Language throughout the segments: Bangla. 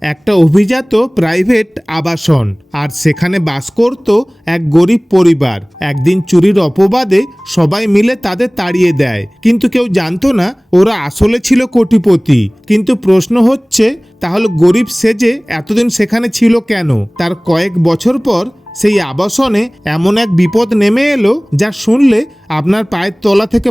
একটা অভিজাত প্রাইভেট আবাসন, আর সেখানে বাস করত এক গরিব পরিবার। একদিন চুরির অপবাদে সবাই মিলে তাদের তাড়িয়ে দেয়। কিন্তু কেউ জানতো না ওরা আসলে ছিল কোটিপতি। কিন্তু প্রশ্ন হচ্ছে, তাহলে গরিব সেজে এতদিন সেখানে ছিল কেন? তার কয়েক বছর পর সেই আবাসনে এমন এক বিপদ নেমে এলো, যা শুনলে আপনার পায়ের তলা থেকে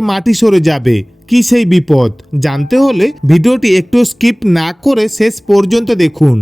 মাটি সরে যাবে। কি সেই বিপদ? জানতে হলে ভিডিওটি একটু স্কিপ না করে শেষ পর্যন্ত দেখুন।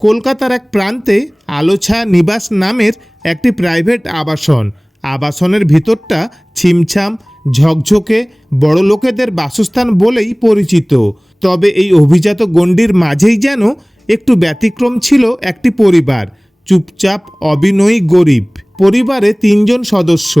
কলকাতার এক প্রান্তে আলোছা নিবাস নামের একটি প্রাইভেট আবাসন। আবাসনের ভিতরটা ছিমছাম, ঝকঝকে, বড় লোকেদের বাসস্থান বলেই পরিচিত। তবে এই অভিজাত গণ্ডির মাঝেই যেন একটু ব্যতিক্রম ছিল একটি পরিবার। চুপচাপ অবিনয়ী গরিব। পরিবারে তিনজন সদস্য,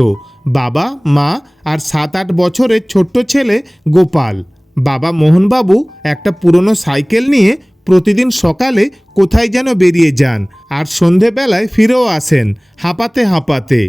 বাবা, মা আর সাত আট বছরের ছোট্ট ছেলে গোপাল। বাবা মোহনবাবু একটা পুরনো সাইকেল নিয়ে প্রতিদিন সকালে কোথায় যেন বেরিয়ে যান আর সন্ধেবেলায় ফিরেও আসেন হাঁপাতে হাঁপাতে।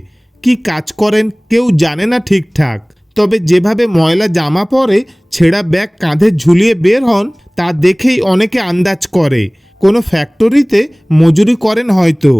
কি কাজ করেন কেউ জানে না ঠিকঠাক। তবে যেভাবে ময়লা জামা পরে ছেঁড়া ব্যাগ কাঁধে ঝুলিয়ে বের হন, তা দেখেই অনেকে আন্দাজ করে। কোনো ফ্যাক্টরিতে মজুরি করেন হয়তো।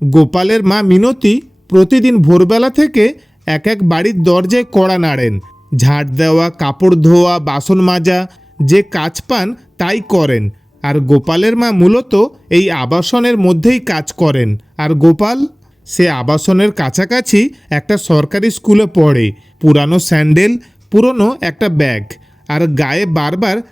গোপালের মা মিনতি প্রতিদিন ভোরবেলা থেকে এক এক বাড়ির দরজায় কড়া নাড়েন। ঝাড় দেওয়া, কাপড় ধোয়া, বাসন মাজা, যে কাজ পান তাই করেন। আর গোপালের মা মূলত এই আবাসনের মধ্যেই কাজ করেন। আর গোপাল, সে আবাসনের কাছাকাছি একটা সরকারি স্কুলে পড়ে। পুরানো স্যান্ডেল, পুরনো একটা ব্যাগ। আর গায়ে বারবার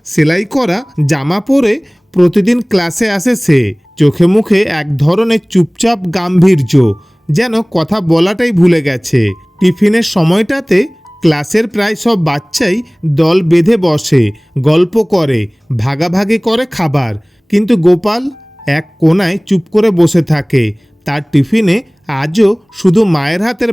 সেলাই করা জামা পরে প্রতিদিন ক্লাসে আসে সে। চোখে মুখে এক ধরনের চুপচাপ গাম্ভীর্য। যেন কথা বলাটাই ভুলে গেছে। টিফিনের সময়টাতে ক্লাসের প্রায় সব বাচ্চাই দল বেঁধে বসে, গল্প করে, ভাগাভাগি করে খাবার। কিন্তু গোপাল এক কোনায় চুপ করে বসে থাকে। তার টিফিনে আজও শুধু মায়ের হাতের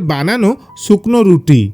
বানানো শুকনো রুটি।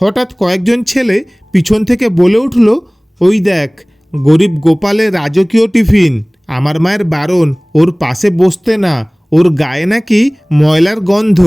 হঠাৎ কয়েকজন ছেলে পিছন থেকে বলে উঠল, ওই দেখ, গরিব গোপালের রাজকীয় টিফিন। আমার মায়ের বারণ, ওর পাশে বসতে না। ওর গায়ে নাকি ময়লার গন্ধ।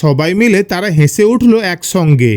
সবাই মিলে তারা হেসে উঠল একসঙ্গে।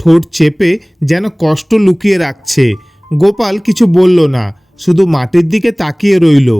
ঠোঁট চেপে যেন কষ্ট লুকিয়ে রাখছে। গোপাল কিছু বলল না, শুধু মাটির দিকে তাকিয়ে রইল।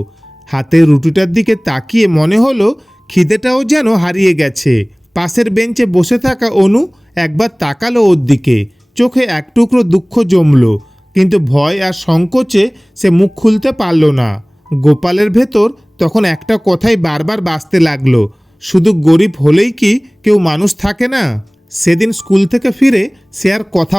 হাতে রুটিটার দিকে তাকিয়ে মনে হলো খিদেটাও যেন হারিয়ে গেছে। পাশের বেঞ্চে বসে থাকা অনু একবার তাকালো ওর দিকে। চোখে এক টুকরো দুঃখ জমলো, কিন্তু ভয় আর সংকোচে সে মুখ খুলতে পারল না। গোপালের ভেতর তখন একটা কথাই বারবার বাঁচতে লাগল, শুধু গরিব হলেই কি কেউ মানুষ থাকে না? সেদিন স্কুল থেকে ফিরে সে আর কথা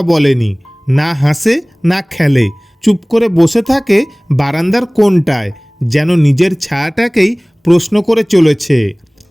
বলেনি, না হাসে, না খেলে, চুপ করে বসে থাকে বারান্দার কোনটায় যেন নিজের ছায়াটাকেই প্রশ্ন করে চলেছে।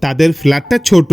তাদের ফ্ল্যাটটা ছোট,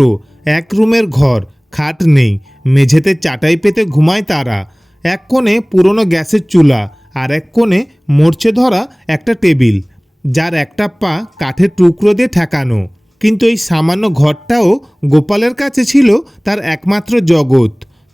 এক রুমের ঘর, খাট নেই, মেঝেতে চাটাই পেতে ঘুমায় তারা, এক কোণে পুরনো গ্যাসের চুলা আর এক কোণে মরচে ধরা একটা টেবিল। যার একটা পা কাঠের টুকরো দিয়ে ঠেকানো। কিন্তু এই সামান্য ঘরটাও গোপালের কাছে ছিল তার একমাত্র জগৎ।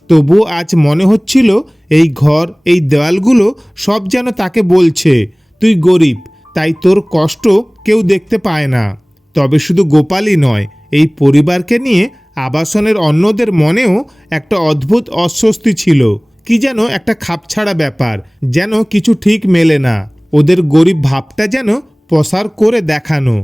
তবু আজ মনে হচ্ছিল এই ঘর, এই দেওয়ালগুলো সব যেন তাকে বলছে, তুই গরিব, তাই তোর কষ্ট কেউ দেখতে পায় না। তবে শুধু গোপালই নয়, এই পরিবারকে নিয়ে আবাসনের অন্যদের মনেও একটা অদ্ভুত অস্বস্তি ছিল। কি যেন একটা খাপছাড়া ব্যাপার, যেন কিছু ঠিক মেলে না। ওদের গরিব ভাবটা যেন প্রসার করে দেখানো।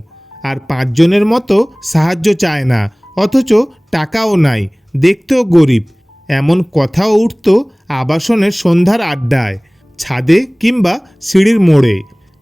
আর পাঁচজনের মতো সাহায্য চায় না, অথচ টাকাও নাই, দেখতেও গরিব। এমন কথাও উঠত আবাসনের সন্ধ্যার আড্ডায়, ছাদে কিংবা সিঁড়ির মোড়ে।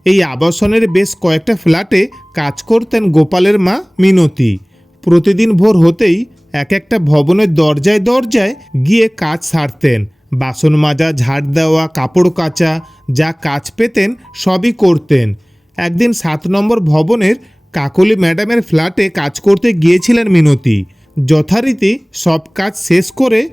এই আবাসনের বেশ কয়েকটা ফ্ল্যাটে কাজ করতেন গোপালের মা মিনতি। প্রতিদিন ভোর হতেই এক একটা ভবনের দরজায় দরজায় গিয়ে কাজ সারতেন। বাসন মাজা, ঝাড় দেওয়া, কাপড় কাচা, যা কাজ পেতেন সবই করতেন। একদিন সাত নম্বর ভবনের কাকলি ম্যাডামের ফ্ল্যাটে কাজ করতে গিয়েছিলেন মিনতি। যথারীতি সব কাজ শেষ করে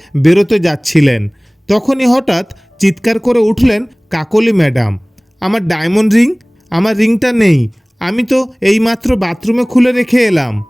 বেরোতে যাচ্ছিলেন। তখনই হঠাৎ চিৎকার করে উঠলেন কাকলি ম্যাডাম, আমার ডায়মন্ড রিং? আমার রিংটা নেই। আমি তো এইমাত্র বাথরুমে খুলে রেখে এলাম।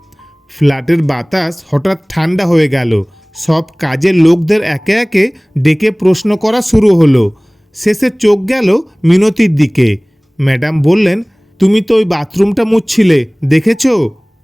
ফ্ল্যাটের বাতাস হঠাৎ ঠান্ডা হয়ে গেল। সব কাজের লোকদের একে একে ডেকে প্রশ্ন করা শুরু হলো। শেষে চোখ গেল মিনতির দিকে। ম্যাডাম বললেন তুমি তো ওই বাথরুমটা মুছছিলে, দেখেছ?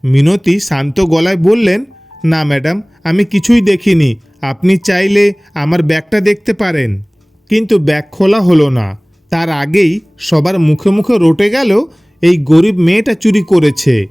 মিনতি শান্ত গলায় বললেন, না, ম্যাডাম, আমি কিছুই দেখিনি। আপনি চাইলে আমার ব্যাগটা দেখতে পারেন। কিন্তু ব্যাগ খোলা হলো না। তার আগেই সবার মুখে মুখে রটে গেল, এই গরিব মেয়েটা চুরি করেছে।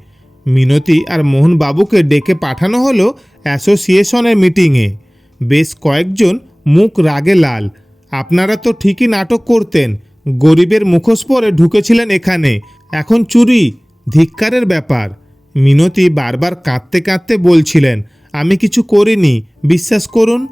মিনতি আর মোহনবাবুকে ডেকে পাঠানো হলো অ্যাসোসিয়েশনের মিটিংয়ে। বেশ কয়েকজন মুখ রাগে লাল। আপনারা তো ঠিকই নাটক করতেন, গরিবের মুখোশ পরে ঢুকেছিলেন এখানে। এখন চুরি, ধিক্কারের ব্যাপার। মিনতি বারবার কাঁদতে কাঁদতে বলছিলেন, আমি কিছু করিনি, বিশ্বাস করুন।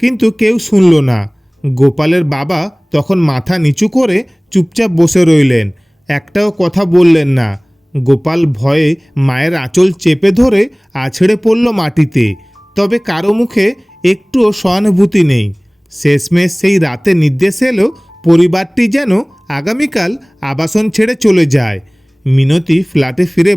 কিন্তু কেউ শুনল না। গোপালের বাবা তখন মাথা নিচু করে চুপচাপ বসে রইলেন, একটাও কথা বললেন না। গোপাল ভয়ে মায়ের আঁচল চেপে ধরে আছড়ে পড়ল মাটিতে। তবে কারও মুখে একটুও সহানুভূতি নেই। শেষমেশ সেই রাতে নির্দেশ এলো, পরিবারটি যেন আগামীকাল আবাসন ছেড়ে চলে যায়। মিনতি ফ্ল্যাটে ফিরে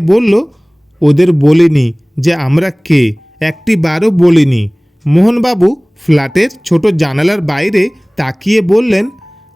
বলল, ওদের বলিনি যে আমরা কে, একটি বারও বলিনি। মোহনবাবু ফ্ল্যাটের ছোট জানালার বাইরে তাকিয়ে বললেন,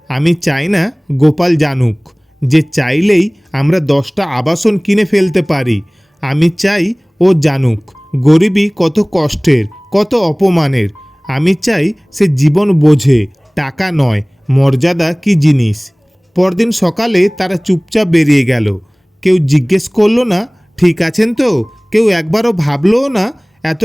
আমি চাই না গোপাল জানুক, যে চাইলেই আমরা দশটা আবাসন কিনে ফেলতে পারি। আমি চাই ও জানুক গরিবই কত কষ্টের, কত অপমানের। আমি চাই সে জীবন বোঝে, টাকা নয়, মর্যাদা কি জিনিস? পরদিন সকালে তারা চুপচাপ বেরিয়ে গেল। কেউ জিজ্ঞেস করল না, ঠিক আছেন তো? কেউ একবারও ভাবলও না, এত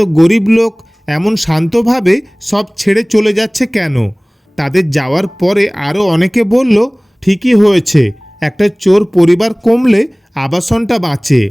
গরিব লোক এমন শান্তভাবে সব ছেড়ে চলে যাচ্ছে কেন? তাদের যাওয়ার পরে আরও অনেকে বলল, ঠিকই হয়েছে, একটা চোর পরিবার কমলে আবাসনটা বাঁচে।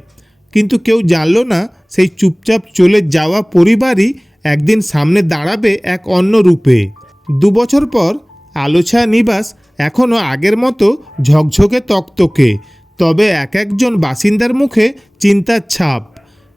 কিন্তু কেউ জানলো না, সেই চুপচাপ চলে যাওয়া পরিবারই একদিন সামনে দাঁড়াবে এক অন্য রূপে। দু বছর পর আলোছা নিবাস এখনও আগের মতো ঝকঝকে তকতকে, তবে এক একজন বাসিন্দার মুখে চিন্তার ছাপ।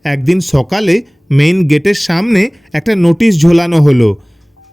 একদিন সকালে মেইন গেটের সামনে একটা নোটিশ ঝোলানো হলো।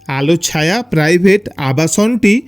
আলো ছায়া প্রাইভেট আবাসনটি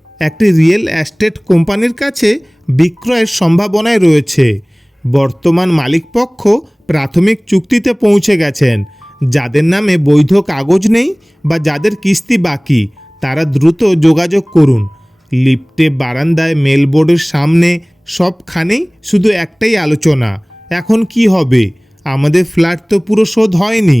একটি রিয়েল এস্টেট কোম্পানির কাছে বিক্রয়ের সম্ভাবনায় রয়েছে। বর্তমান মালিকপক্ষ প্রাথমিক চুক্তিতে পৌঁছে গেছেন। যাদের নামে বৈধ কাগজ নেই বা যাদের কিস্তি বাকি, তারা দ্রুত যোগাযোগ করুন। লিফটে বারান্দায় মেলবোর্ডের সামনে সবখানেই শুধু একটাই আলোচনা, এখন কি হবে? আমাদের ফ্ল্যাট তো পুরো শোধ হয়নি,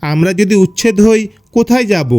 আমরা যদি উচ্ছেদ হই, কোথায় যাব?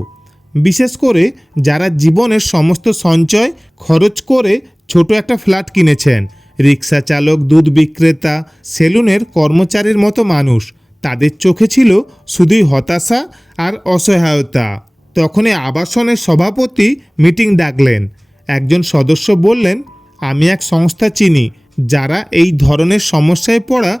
বিশেষ করে যারা জীবনের সমস্ত সঞ্চয় খরচ করে ছোট একটা ফ্ল্যাট কিনেছেন, রিক্সা চালক, দুধ বিক্রেতা, সেলুনের কর্মচারীর মতো মানুষ, তাদের চোখে ছিল শুধুই হতাশা আর অসহায়তা। তখনই আবাসনের সভাপতি মিটিং ডাকলেন। একজন সদস্য বললেন, আমি এক সংস্থা চিনি, যারা এই ধরনের সমস্যায় পড়া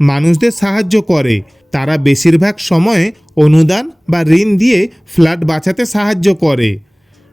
মানুষদের সাহায্য করে। তারা বেশিরভাগ সময়ে অনুদান বা ঋণ দিয়ে ফ্ল্যাট বাঁচাতে সাহায্য করে।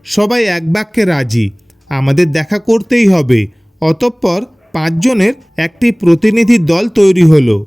সবাই এক বাক্যে রাজি। আমাদের দেখা করতেই হবে। অতঃপর পাঁচজনের একটি প্রতিনিধি দল তৈরি হলো।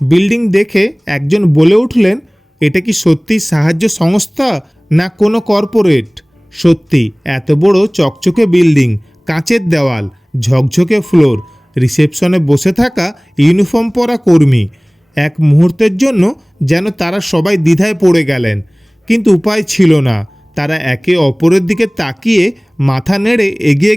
বিল্ডিং দেখে একজন বলে উঠলেন, এটা কি সত্যি সাহায্য সংস্থা না কোনো কর্পোরেট? সত্যি, এত বড় চকচকে বিল্ডিং, কাঁচের দেওয়াল, ঝকঝকে ফ্লোর, রিসেপশনে বসে থাকা ইউনিফর্ম পরা কর্মী, এক মুহূর্তের জন্য যেন তারা সবাই দ্বিধায় পড়ে গেলেন। কিন্তু উপায় ছিল না, তারা একে অপরের দিকে তাকিয়ে মাথা নেড়ে এগিয়ে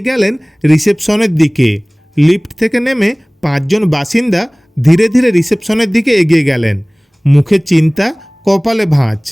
গেলেন রিসেপশনের দিকে। লিফট থেকে নেমে পাঁচজন বাসিন্দা ধীরে ধীরে রিসেপশনের দিকে এগিয়ে গেলেন। মুখে চিন্তা, কপালে ভাঁজ।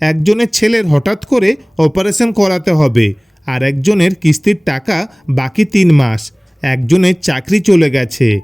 একজনের ছেলের হঠাৎ করে অপারেশন করাতে হবে আর একজনের কিস্তির টাকা বাকি তিন মাস। একজনের চাকরি চলে গেছে।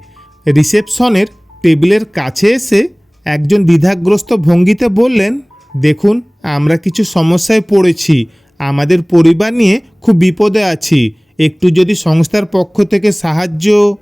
রিসেপশনের টেবিলের কাছে এসে একজন দ্বিধাগ্রস্ত ভঙ্গিতে বললেন, দেখুন, আমরা কিছু সমস্যায় পড়েছি। আমাদের পরিবার নিয়ে খুব বিপদে আছি। একটু যদি সংস্থার পক্ষ থেকে সাহায্য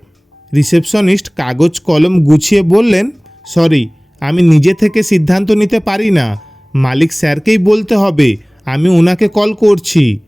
রিসেপশনিস্ট কাগজ কলম গুছিয়ে বললেন, সরি, আমি নিজে থেকে সিদ্ধান্ত নিতে পারি না। মালিক স্যারকেই বলতে হবে, আমি ওনাকে কল করছি।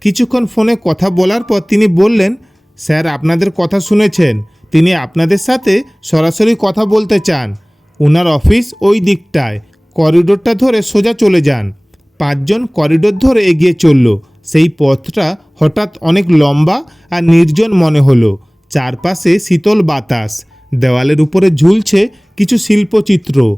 কিছুক্ষণ ফোনে কথা বলার পর তিনি বললেন, স্যার, আপনাদের কথা শুনেছেন। তিনি আপনাদের সাথে সরাসরি কথা বলতে চান। ওনার অফিস ওই দিকটায়। করিডোরটা ধরে সোজা চলে যান। পাঁচজন করিডোর ধরে এগিয়ে চলল। সেই পথটা হঠাৎ অনেক লম্বা আর নির্জন মনে হলো। চারপাশে শীতল বাতাস। দেওয়ালের উপরে ঝুলছে কিছু শিল্পচিত্র।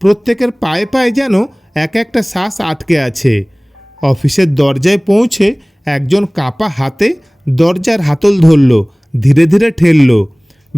প্রত্যেকের পায়ে পায়ে যেন এক একটা শ্বাস আটকে আছে। অফিসের দরজায় পৌঁছে একজন কাপা হাতে দরজার হাতল ধরল, ধীরে ধীরে ঠেলল।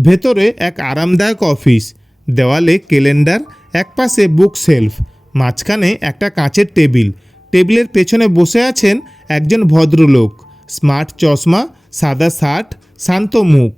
ভেতরে এক আরামদায়ক অফিস, দেওয়ালে ক্যালেন্ডার একপাশে বুক সেলফ মাঝখানে একটা কাঁচের টেবিল। টেবিলের পেছনে বসে আছেন একজন ভদ্রলোক। স্মার্ট চশমা, সাদা শার্ট, শান্ত মুখ।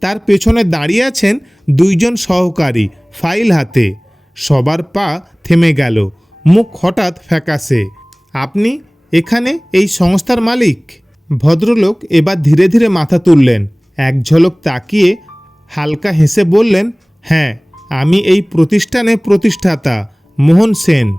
তার পেছনে দাঁড়িয়ে আছেন দুইজন সহকারী, ফাইল হাতে। সবার পা থেমে গেল। মুখ হঠাৎ ফ্যাকাশে। আপনি এখানে এই সংস্থার মালিক? ভদ্রলোক এবার ধীরে ধীরে মাথা তুললেন। এক ঝলক তাকিয়ে হালকা হেসে বললেন হ্যাঁ আমি এই প্রতিষ্ঠানের প্রতিষ্ঠাতা, মোহন সেন।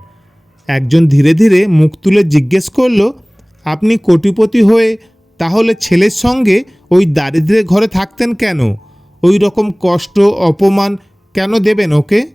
একজন ধীরে ধীরে মুখ তুলে জিজ্ঞেস করল, আপনি কোটিপতি হয়ে তাহলে ছেলের সঙ্গে ওই দারিদ্রের ঘরে থাকতেন কেন? ওই রকম কষ্ট, অপমান কেন দেবেন ওকে?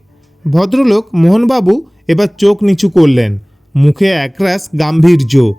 ভদ্রলোক, মোহনবাবু এবার চোখ নিচু করলেন। মুখে একরাশ গাম্ভীর্য।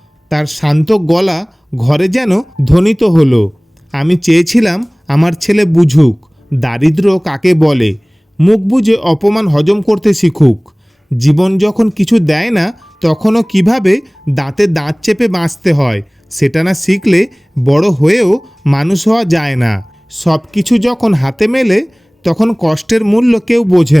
তার শান্ত গলা ঘরে যেন ধ্বনিত হলো। আমি চেয়েছিলাম আমার ছেলে বুঝুক দারিদ্র কাকে বলে? মুখ বুঝে অপমান হজম করতে শিখুক। জীবন যখন কিছু দেয় না, তখনও কীভাবে দাঁতে দাঁত চেপে বাঁচতে হয়, সেটা না শিখলে বড় হয়েও মানুষ হওয়া যায় না। সব কিছু যখন হাতে মেলে, তখন কষ্টের মূল্য কেউ বোঝে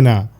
না।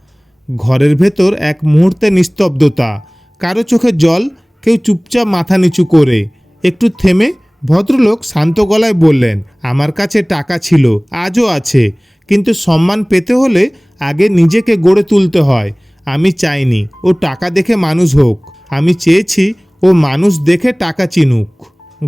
ঘরের ভেতর এক মুহূর্তে নিস্তব্ধতা। কারও চোখে জল, কেউ চুপচাপ মাথা নিচু করে। একটু থেমে ভদ্রলোক শান্ত গলায় বললেন, আমার কাছে টাকা ছিল, আজও আছে। কিন্তু সম্মান পেতে হলে আগে নিজেকে গড়ে তুলতে হয়। আমি চাইনি, ও টাকা দেখে মানুষ হোক। আমি চেয়েছি, ও মানুষ দেখে টাকা চিনুক।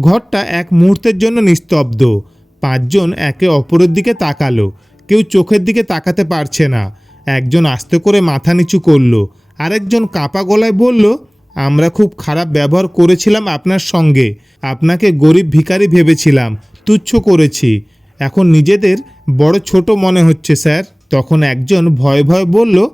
ঘরটা এক মুহূর্তের জন্য নিস্তব্ধ। পাঁচজন একে অপরের দিকে তাকালো। কেউ চোখের দিকে তাকাতে পারছে না। একজন আস্তে করে মাথা নিচু করল। আরেকজন কাঁপা গলায় বলল, আমরা খুব খারাপ ব্যবহার করেছিলাম আপনার সঙ্গে। আপনাকে গরিব ভিখারি ভেবেছিলাম, তুচ্ছ করেছি। এখন নিজেদের বড় ছোট মনে হচ্ছে, স্যার। তখন একজন ভয় ভয় বলল,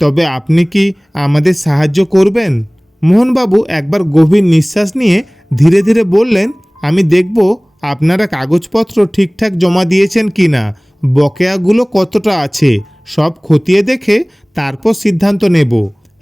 তবে আপনি কি আমাদের সাহায্য করবেন? মোহনবাবু একবার গভীর নিঃশ্বাস নিয়ে ধীরে ধীরে বললেন, আমি দেখব আপনারা কাগজপত্র ঠিকঠাক জমা দিয়েছেন কি না বকেয়াগুলো কতটা আছে? সব খতিয়ে দেখে তারপর সিদ্ধান্ত নেব।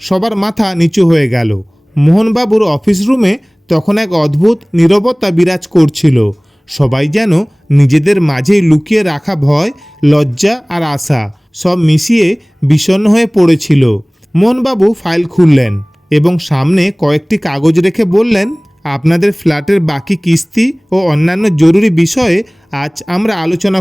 সবার মাথা নিচু হয়ে গেল। মোহনবাবুর অফিস রুমে তখন এক অদ্ভুত নীরবতা বিরাজ করছিল। সবাই যেন নিজেদের মাঝেই লুকিয়ে রাখা ভয়, লজ্জা আর আশা সব মিশিয়ে বিষণ্ণ হয়ে পড়েছিল। মোহনবাবু ফাইল খুললেন এবং সামনে কয়েকটি কাগজ রেখে বললেন, আপনাদের ফ্ল্যাটের বাকি কিস্তি ও অন্যান্য জরুরি বিষয়ে আজ আমরা আলোচনা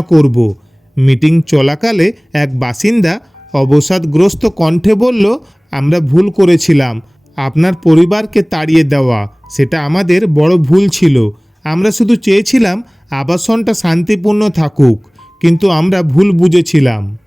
করব। মিটিং চলাকালে এক বাসিন্দা অবসাদগ্রস্ত কণ্ঠে বলল, আমরা ভুল করেছিলাম। আপনার পরিবারকে তাড়িয়ে দেওয়া, সেটা আমাদের বড় ভুল ছিল। আমরা শুধু চেয়েছিলাম আবাসনটা শান্তিপূর্ণ থাকুক, কিন্তু আমরা ভুল বুঝেছিলাম।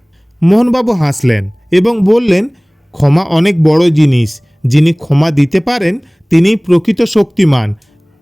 মোহনবাবু হাসলেন এবং বললেন, ক্ষমা অনেক বড় জিনিস। যিনি ক্ষমা দিতে পারেন, তিনিই প্রকৃত শক্তিমান।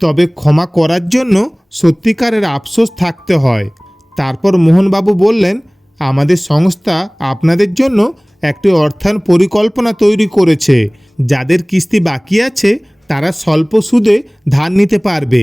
তবে ক্ষমা করার জন্য সত্যিকারের আফসোস থাকতে হয়। তারপর মোহনবাবু বললেন, আমাদের সংস্থা আপনাদের জন্য একটি অর্থায়ন পরিকল্পনা তৈরি করেছে। যাদের কিস্তি বাকি আছে, তারা স্বল্প সুদে ধার নিতে পারবে।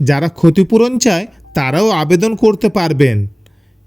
যারা ক্ষতিপূরণ চায়, তারাও আবেদন করতে পারবেন।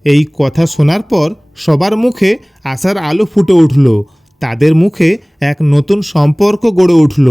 এই কথা শোনার পর সবার মুখে আশার আলো ফুটে উঠল। তাদের মুখে এক নতুন সম্পর্ক গড়ে উঠল,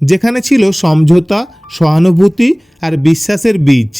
যেখানে ছিল সমঝোতা, সহানুভূতি আর বিশ্বাসের বীজ।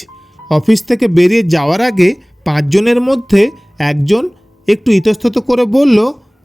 অফিস থেকে বেরিয়ে যাওয়ার আগে পাঁচজনের মধ্যে একজন একটু ইতস্তত করে বলল,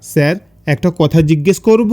স্যার, একটা কথা জিজ্ঞেস করব।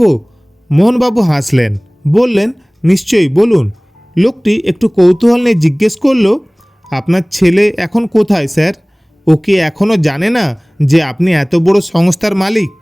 মোহনবাবু হাসলেন, বললেন, নিশ্চয়ই, বলুন। লোকটি একটু কৌতূহল নিয়ে জিজ্ঞেস করল, আপনার ছেলে এখন কোথায়, স্যার? ও কি এখনও জানে না যে আপনি এত বড় সংস্থার মালিক?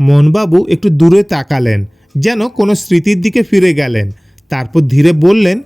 মোহনবাবু একটু দূরে তাকালেন, যেন কোনো স্মৃতির দিকে ফিরে গেলেন। তারপর ধীরে বললেন,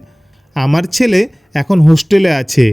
আমার ছেলে এখন হোস্টেলে আছে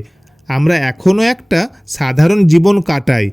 আমরা এখনও একটা সাধারণ জীবন কাটাই।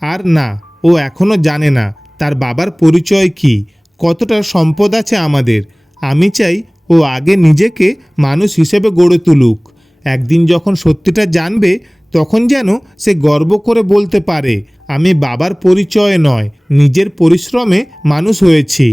আর না, ও এখনও জানে না, তার বাবার পরিচয় কি, কতটা সম্পদ আছে আমাদের। আমি চাই ও আগে নিজেকে মানুষ হিসেবে গড়ে তুলুক। একদিন যখন সত্যিটা জানবে, তখন যেন সে গর্ব করে বলতে পারে, আমি বাবার পরিচয় নয়, নিজের পরিশ্রমে মানুষ হয়েছি।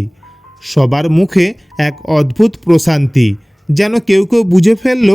সবার মুখে এক অদ্ভুত প্রশান্তি, যেন কেউ কেউ বুঝে ফেলল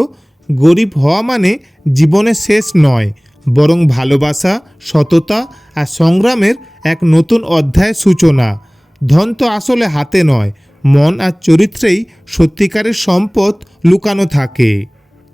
গরিব হওয়া মানে জীবনের শেষ নয়, বরং ভালোবাসা, সততা আর সংগ্রামের এক নতুন অধ্যায়ের সূচনা। ধন তো আসলে হাতে নয়, মন আর চরিত্রেই সত্যিকারের সম্পদ লুকানো থাকে।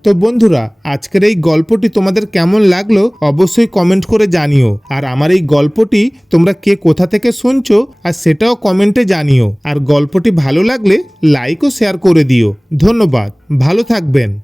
তো বন্ধুরা, আজকের এই গল্পটি তোমাদের কেমন লাগল অবশ্যই কমেন্ট করে জানিও। আর আমার এই গল্পটি তোমরা কে কোথা থেকে শুনছো আর সেটাও কমেন্টে জানিও। আর গল্পটি ভালো লাগলে লাইক ও শেয়ার করে দিও। ধন্যবাদ, ভালো থাকবেন।